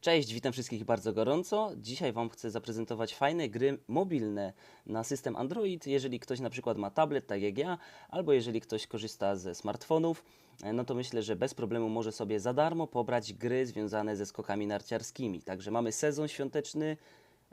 Cześć, witam wszystkich bardzo gorąco. Dzisiaj Wam chcę zaprezentować fajne gry mobilne na system Android. Jeżeli ktoś na przykład ma tablet, tak jak ja, albo jeżeli ktoś korzysta ze smartfonów, e, no to myślę, że bez problemu może sobie za darmo pobrać gry związane ze skokami narciarskimi. Także mamy sezon świąteczny,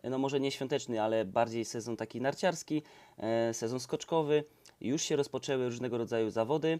e, no może nie świąteczny, ale bardziej sezon taki narciarski, e, sezon skoczkowy. Już się rozpoczęły różnego rodzaju zawody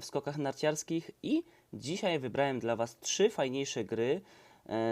w skokach narciarskich i dzisiaj wybrałem dla Was trzy fajniejsze gry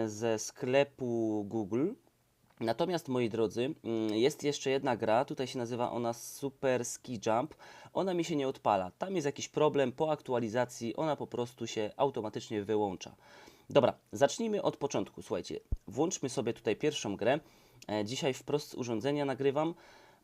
ze sklepu Google. Natomiast moi drodzy, mm, jest jeszcze jedna gra, tutaj się nazywa ona Super Ski Jump. Ona mi się nie odpala. Tam jest jakiś problem po aktualizacji, ona po prostu się automatycznie wyłącza. Dobra, zacznijmy od początku. Słuchajcie, włączmy sobie tutaj pierwszą grę. E, Dzisiaj wprost z urządzenia nagrywam.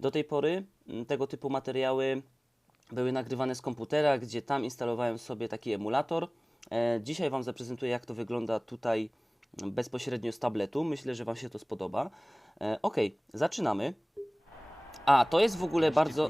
Do tej pory mm, tego typu materiały były nagrywane z komputera, gdzie tam instalowałem sobie taki emulator. E, Dzisiaj Wam zaprezentuję, jak to wygląda tutaj bezpośrednio z tabletu. Myślę, że Wam się to spodoba. E, ok, zaczynamy. A, to jest w ogóle bardzo.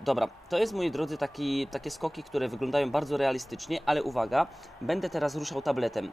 Dobra, to jest moi drodzy taki, takie skoki, które wyglądają bardzo realistycznie, ale uwaga, będę teraz ruszał tabletem.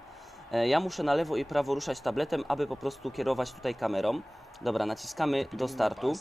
E, Ja muszę na lewo i prawo ruszać tabletem, aby po prostu kierować tutaj kamerą. Dobra, naciskamy do startu.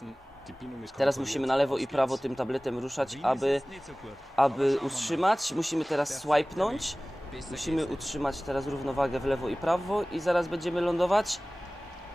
Teraz musimy na lewo i prawo tym tabletem ruszać, aby, aby utrzymać. Musimy teraz swipenąć. Musimy utrzymać teraz równowagę w lewo i prawo i zaraz będziemy lądować.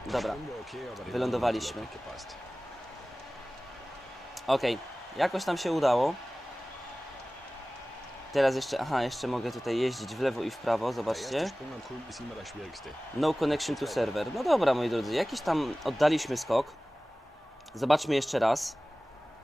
Dobra, wylądowaliśmy. ok, jakoś tam się udało. Teraz jeszcze, aha, jeszcze mogę tutaj jeździć w lewo i w prawo, zobaczcie. No connection to server. No dobra, moi drodzy, jakiś tam oddaliśmy skok. Zobaczmy jeszcze raz.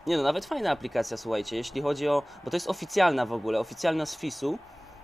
Nie no, nawet fajna aplikacja, słuchajcie, jeśli chodzi o... Bo to jest oficjalna w ogóle, oficjalna z FIS-u.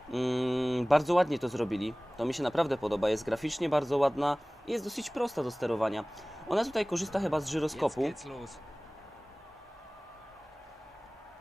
Mm, bardzo ładnie to zrobili. To mi się naprawdę podoba. Jest graficznie bardzo ładna i jest dosyć prosta do sterowania. Ona tutaj korzysta chyba z Jetzt żyroskopu. geht's los.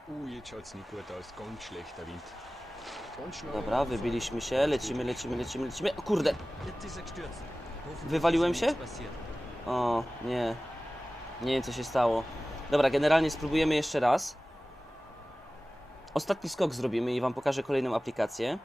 Uh, jetzt schaut's nicht gut aus. Ganz schlechter Wind. Ganz schnell. Dobra, wybiliśmy się, lecimy, lecimy, lecimy, lecimy. O kurde! Jetzt ist er gestürzt. Hoffentlich Wywaliłem ist się? ihm nichts passiert. O, nie. Nie wiem, co się stało. Dobra, generalnie spróbujemy jeszcze raz. Ostatni skok zrobimy i Wam pokażę kolejną aplikację.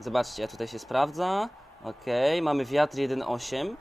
Zobaczcie, ja tutaj się sprawdza. Ok, mamy wiatr 1.8.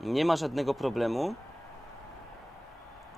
Nie ma żadnego problemu.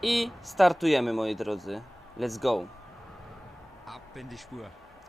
I startujemy, moi drodzy. Let's go.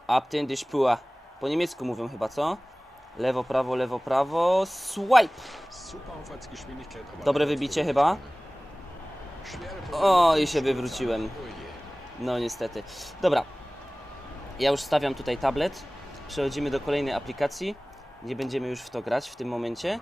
Ab in die Spur. Po niemiecku mówią chyba, co? Lewo, prawo, lewo, prawo. Swipe! Dobre wybicie chyba. O, i się wywróciłem. No niestety. Dobra. Ja już stawiam tutaj tablet. Przechodzimy do kolejnej aplikacji. Nie będziemy już w to grać w tym momencie.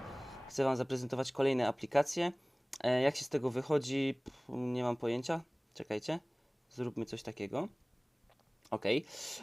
Chcę Wam zaprezentować kolejne aplikacje. E, jak się z tego wychodzi? Nie mam pojęcia. Czekajcie. Zróbmy coś takiego. Ok.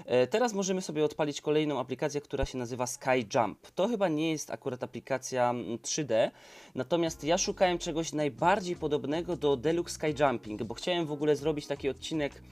E, Teraz możemy sobie odpalić kolejną aplikację, która się nazywa Sky Jump. To chyba nie jest akurat aplikacja mm, 3D, natomiast ja szukałem czegoś najbardziej podobnego do Deluxe Sky Jumping, bo chciałem w ogóle zrobić taki odcinek,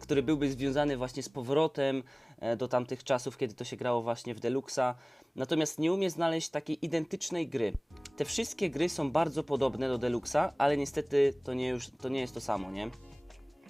który byłby związany właśnie z powrotem e, do tamtych czasów, kiedy to się grało właśnie w Deluxa. Natomiast nie umiem znaleźć takiej identycznej gry. Te wszystkie gry są bardzo podobne do Deluxa, ale niestety to nie, już, to nie jest to samo, nie?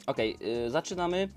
Ok, y, zaczynamy.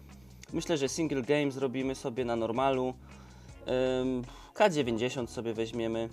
Myślę, że single game zrobimy sobie na normalu. Ym, K90 sobie weźmiemy.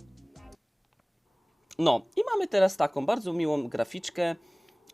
No, i mamy teraz taką bardzo miłą graficzkę.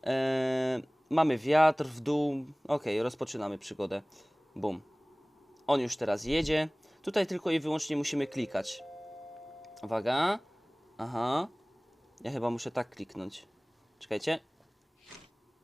E, mamy wiatr w dół. Ok, rozpoczynamy przygodę. Bum. On już teraz jedzie. Tutaj tylko i wyłącznie musimy klikać. Uwaga. Aha. Ja chyba muszę tak kliknąć. Czekajcie.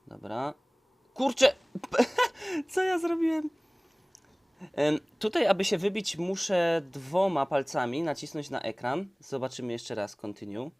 Dobra. Kurczę! Co ja zrobiłem? Em, Tutaj, aby się wybić, muszę dwoma palcami nacisnąć na ekran. Zobaczymy jeszcze raz continue.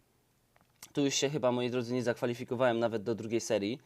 Tu już się chyba, moi drodzy, nie zakwalifikowałem nawet do drugiej serii.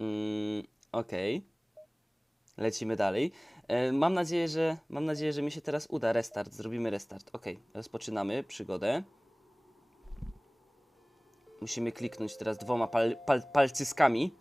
Mm, ok. Lecimy dalej. E, Mam nadzieję, że mam nadzieję, że mi się teraz uda. Restart. Zrobimy restart. Ok. Rozpoczynamy przygodę. Musimy kliknąć teraz dwoma pal, pal, palcyskami.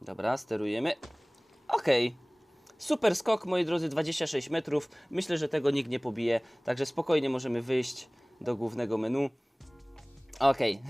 Dobra, sterujemy. Okej. Super skok, moi drodzy, 26 metrów. Myślę, że tego nikt nie pobije. Także spokojnie możemy wyjść do głównego menu. Okej.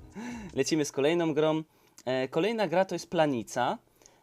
Lecimy z kolejną grą. E, kolejna gra to jest Planica.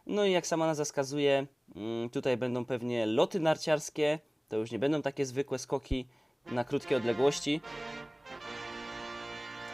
No i jak sama nazwa wskazuje, Mm, tutaj będą pewnie loty narciarskie. To już nie będą takie zwykłe skoki na krótkie odległości.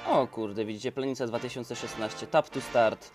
O kurde, widzicie, Planica 2016, tap to start.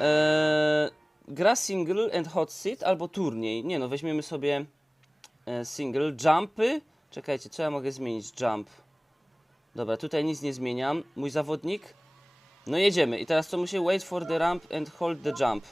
Eee, gra single and hot seat albo turniej. Nie no, weźmiemy sobie e, single. Jumpy. Czekajcie, co ja mogę zmienić? Jump. Dobra, tutaj nic nie zmieniam. Mój zawodnik. No jedziemy. I teraz co muszę? Wait for the ramp and hold the jump.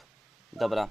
Dobra.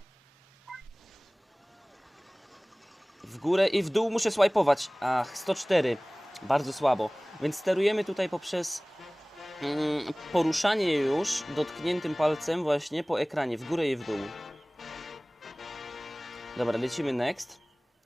W górę i w dół muszę swipeować. Ach, 104. Bardzo słabo. Więc sterujemy tutaj poprzez mm, poruszanie już dotkniętym palcem właśnie po ekranie, w górę i w dół. Dobra, lecimy next.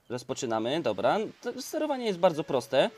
Rozpoczynamy, dobra. To sterowanie jest bardzo proste.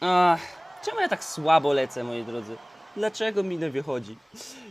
Ach, czemu ja tak słabo lecę, moi drodzy? Dlaczego mi nie wychodzi?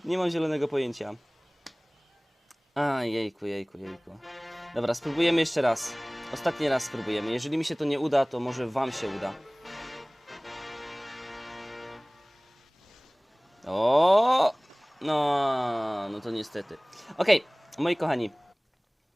Nie mam zielonego pojęcia. A, jejku, jejku, jejku. Dobra, spróbujemy jeszcze raz. Ostatni raz spróbujemy. Jeżeli mi się to nie uda, to może wam się uda. O, no, no to niestety. Okej, moi kochani,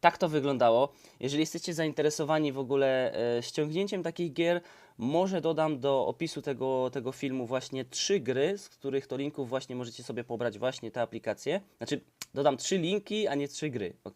tak to wyglądało. Jeżeli jesteście zainteresowani w ogóle e, ściągnięciem takich gier, może dodam do opisu tego, tego filmu właśnie trzy gry, z których to linków właśnie możecie sobie pobrać właśnie te aplikacje. Znaczy, dodam trzy linki, a nie trzy gry. ok.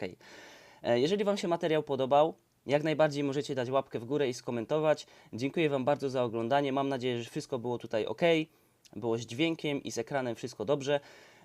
E, Jeżeli Wam się materiał podobał, jak najbardziej możecie dać łapkę w górę i skomentować. Dziękuję Wam bardzo za oglądanie. Mam nadzieję, że wszystko było tutaj ok. Było z dźwiękiem i z ekranem wszystko dobrze.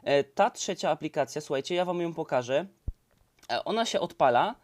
E, Ta trzecia aplikacja, słuchajcie, ja Wam ją pokażę. E, Ona się odpala,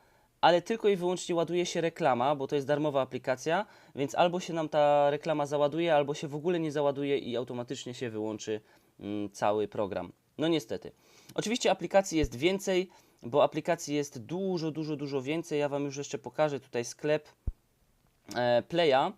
ale tylko i wyłącznie ładuje się reklama, bo to jest darmowa aplikacja, więc albo się nam ta reklama załaduje, albo się w ogóle nie załaduje i automatycznie się wyłączy mm, cały program. No niestety. Oczywiście aplikacji jest więcej, bo aplikacji jest dużo, dużo, dużo więcej. Ja Wam już jeszcze pokażę tutaj sklep e, Playa.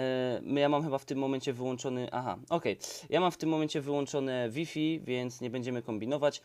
E, ja mam chyba w tym momencie wyłączony. Aha, okej. Ja mam w tym momencie wyłączone Wi-Fi, więc nie będziemy kombinować.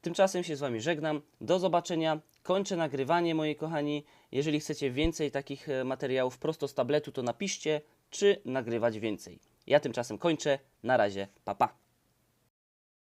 Tymczasem się z Wami żegnam. Do zobaczenia. Kończę nagrywanie, moi kochani. Jeżeli chcecie więcej takich e, materiałów prosto z tabletu, to napiszcie, czy nagrywać więcej. Ja tymczasem kończę. Na razie, pa pa.